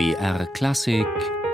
BR Klassik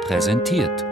präsentiert.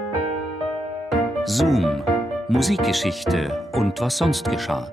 Zoom, Musikgeschichte und was sonst geschah.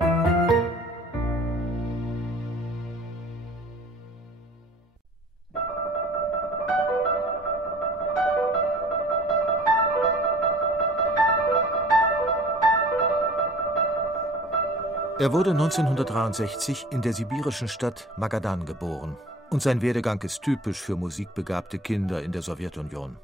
Er wurde 1963 in der sibirischen Stadt Magadan geboren und sein Werdegang ist typisch für musikbegabte Kinder in der Sowjetunion.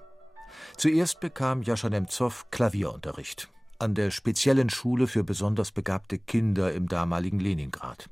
Zuerst bekam Jascha Nemzow Klavierunterricht an der speziellen Schule für besonders begabte Kinder im damaligen Leningrad.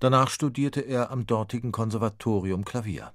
Danach studierte er am dortigen Konservatorium Klavier.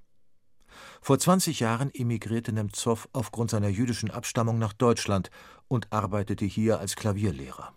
Vor 20 Jahren emigrierte Nemzow aufgrund seiner jüdischen Abstammung nach Deutschland und arbeitete hier als Klavierlehrer.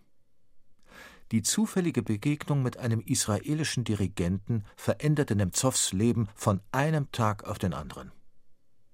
Die zufällige Begegnung mit einem israelischen Dirigenten veränderte Nemzows Leben von einem Tag auf den anderen.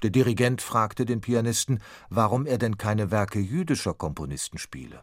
Der Dirigent fragte den Pianisten, warum er denn keine Werke jüdischer Komponisten spiele,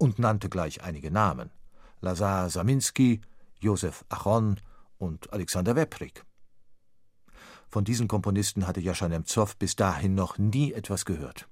und nannte gleich einige Namen: Lazar Saminsky, Josef Achon und Alexander Weprik. Von diesen Komponisten hatte Jascha Nemzow bis dahin noch nie etwas gehört.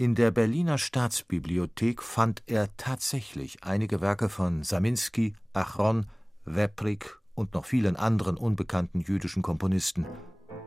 In der Berliner Staatsbibliothek fand er tatsächlich einige Werke von Saminsky, Achron, Weprik und noch vielen anderen unbekannten jüdischen Komponisten.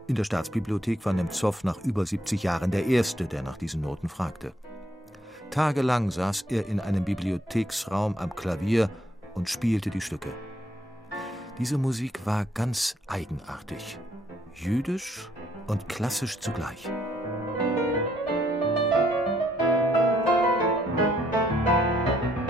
In der Staatsbibliothek war Nemzow nach über 70 Jahren der Erste, der nach diesen Noten fragte. Tagelang saß er in einem Bibliotheksraum am Klavier und spielte die Stücke. Diese Musik war ganz eigenartig, jüdisch und klassisch zugleich.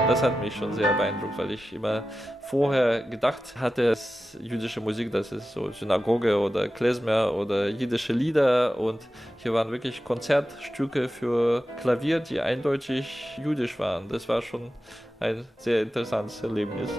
Das hat mich schon sehr beeindruckt, weil ich immer vorher gedacht hatte, jüdische Musik, das ist so Synagoge oder Klezmer oder jiddische Lieder und hier waren wirklich Konzertstücke für Klavier, die eindeutig jüdisch waren. Das war schon ein sehr interessantes Erlebnis.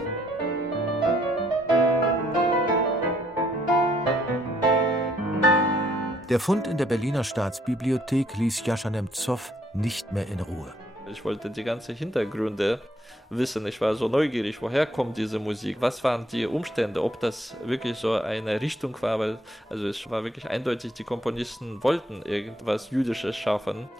Der Fund in der Berliner Staatsbibliothek ließ Jascha Nemzow nicht mehr in Ruhe. Ich wollte die ganzen Hintergründe wissen. Ich war so neugierig, woher kommt diese Musik? Was waren die Umstände? Ob das wirklich so eine Richtung war? Weil, also es war wirklich eindeutig, die Komponisten wollten irgendwas Jüdisches schaffen.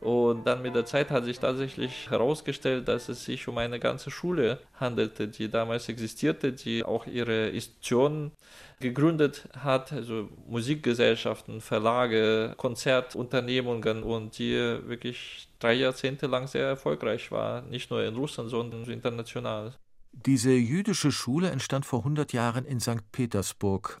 Und dann mit der Zeit hat sich tatsächlich herausgestellt, dass es sich um eine ganze Schule handelte, die damals existierte, die auch ihre Institutionen gegründet hat, also Musikgesellschaften, Verlage, Konzertunternehmungen und die wirklich drei Jahrzehnte lang sehr erfolgreich war, nicht nur in Russland, sondern international. Diese jüdische Schule entstand vor 100 Jahren in St. Petersburg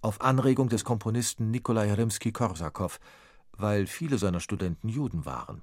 auf Anregung des Komponisten Nikolai Rimsky-Korsakow, weil viele seiner Studenten Juden waren.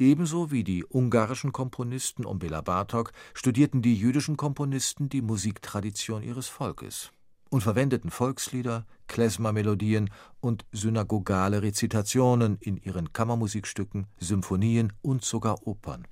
Ebenso wie die ungarischen Komponisten um Bela Bartok studierten die jüdischen Komponisten die Musiktradition ihres Volkes und verwendeten Volkslieder, Klezmer-Melodien und synagogale Rezitationen in ihren Kammermusikstücken, Symphonien und sogar Opern.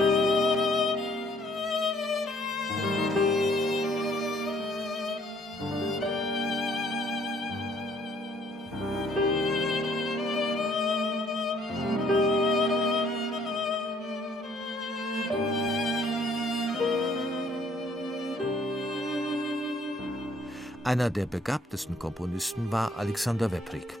Einer der begabtesten Komponisten war Alexander Weprik.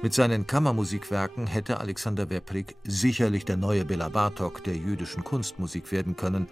Mit seinen Kammermusikwerken hätte Alexander Weprik sicherlich der neue Bela Bartok der jüdischen Kunstmusik werden können,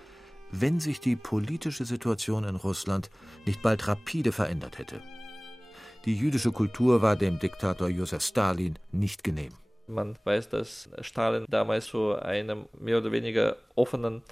wenn sich die politische Situation in Russland nicht bald rapide verändert hätte. Die jüdische Kultur war dem Diktator Josef Stalin nicht genehm. Man weiß, dass Stalin damals zu einem mehr oder weniger offenen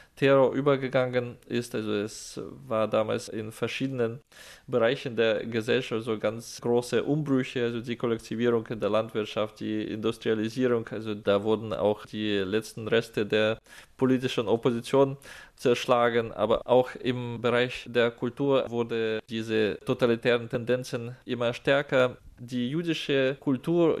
Terror übergegangen ist. Also es war damals in verschiedenen Bereichen der Gesellschaft so ganz große Umbrüche, also die Kollektivierung in der Landwirtschaft, die Industrialisierung, also da wurden auch die letzten Reste der politischen Opposition zerschlagen, aber auch im Bereich der Kultur wurde diese totalitären Tendenzen immer stärker. Die jüdische Kultur,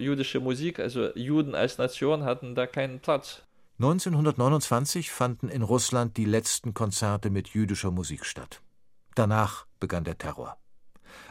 jüdische Musik, also Juden als Nation hatten da keinen Platz. 1929 fanden in Russland die letzten Konzerte mit jüdischer Musik statt. Danach begann der Terror.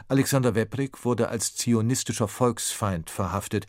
Alexander Weprik wurde als zionistischer Volksfeind verhaftet.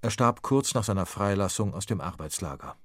Er starb kurz nach seiner Freilassung aus dem Arbeitslager.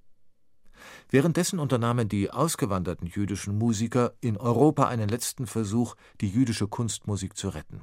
Währenddessen unternahmen die ausgewanderten jüdischen Musiker in Europa einen letzten Versuch, die jüdische Kunstmusik zu retten.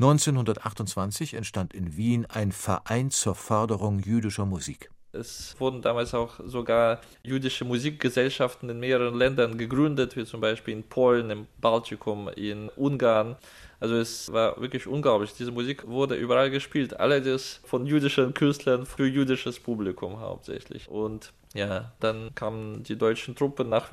1928 entstand in Wien ein Verein zur Förderung jüdischer Musik. Es wurden damals auch sogar jüdische Musikgesellschaften in mehreren Ländern gegründet, wie zum Beispiel in Polen, im Baltikum, in Ungarn. Also es war wirklich unglaublich. Diese Musik wurde überall gespielt. Alles von jüdischen Künstlern für jüdisches Publikum hauptsächlich. Und ja, dann kamen die deutschen Truppen nach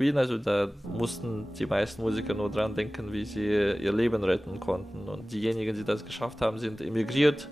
Wien, also da mussten die meisten Musiker nur dran denken, wie sie ihr Leben retten konnten. Und diejenigen, die das geschafft haben, sind emigriert,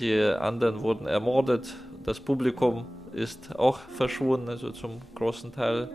die anderen wurden ermordet, das Publikum ist auch verschwunden, also zum großen Teil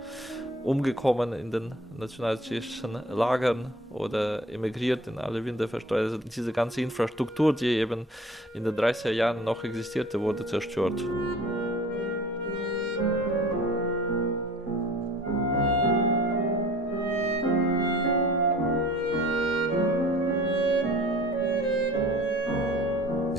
umgekommen in den nationalsozialistischen Lagern oder emigriert in alle Winde versteuert. Also diese ganze Infrastruktur, die eben in den 30er Jahren noch existierte, wurde zerstört.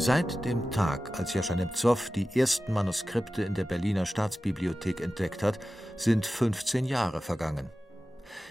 Seit dem Tag, als Jascha Nemzow die ersten Manuskripte in der Berliner Staatsbibliothek entdeckt hat, sind 15 Jahre vergangen.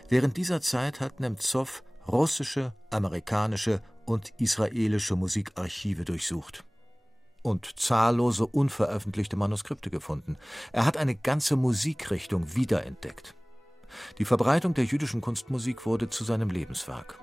Während dieser Zeit hat Nemzow russische, amerikanische und israelische Musikarchive durchsucht und zahllose unveröffentlichte Manuskripte gefunden. Er hat eine ganze Musikrichtung wiederentdeckt. Die Verbreitung der jüdischen Kunstmusik wurde zu seinem Lebenswerk.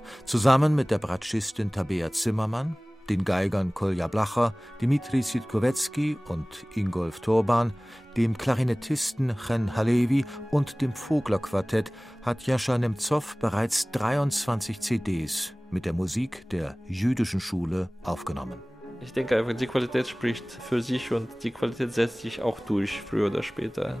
Zusammen mit der Bratschistin Tabea Zimmermann den Geigern Kolja Blacher, Dmitri Sitkowetzki und Ingolf Turban, dem Klarinettisten Chen Halevi und dem Vogler-Quartett hat Jascha Nemzow bereits 23 CDs mit der Musik der jüdischen Schule aufgenommen. Ich denke einfach, die Qualität spricht für sich und die Qualität setzt sich auch durch, früher oder später.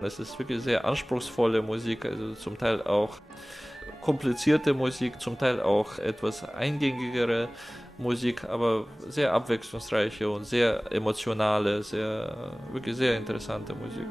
Es ist wirklich sehr anspruchsvolle Musik, also zum Teil auch komplizierte Musik, zum Teil auch etwas eingängigere Musik, aber sehr abwechslungsreiche und sehr emotionale, sehr, wirklich sehr interessante Musik.